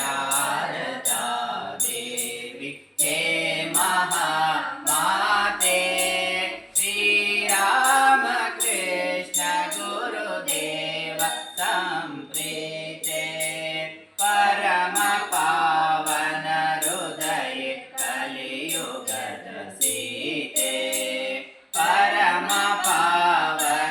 Yeah.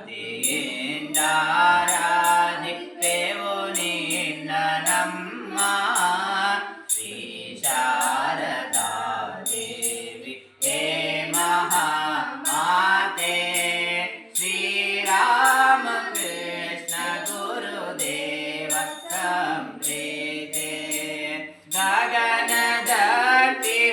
Adinda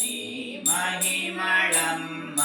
നീ മഹിമളമ്മ.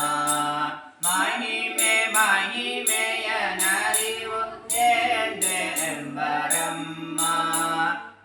മഹിമേ മഹിമേയനറിവു എന്റെ എമ്പറമ്മ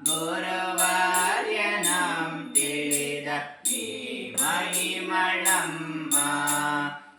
ഗുരുവാര്യനാം ತಿಳಿದ നീ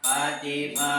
പതിവാ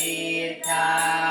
ติทา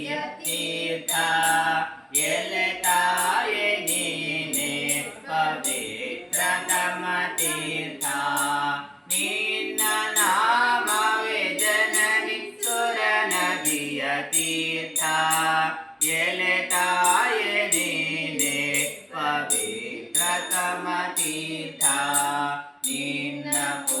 ನಿನ್ನ ಪೂ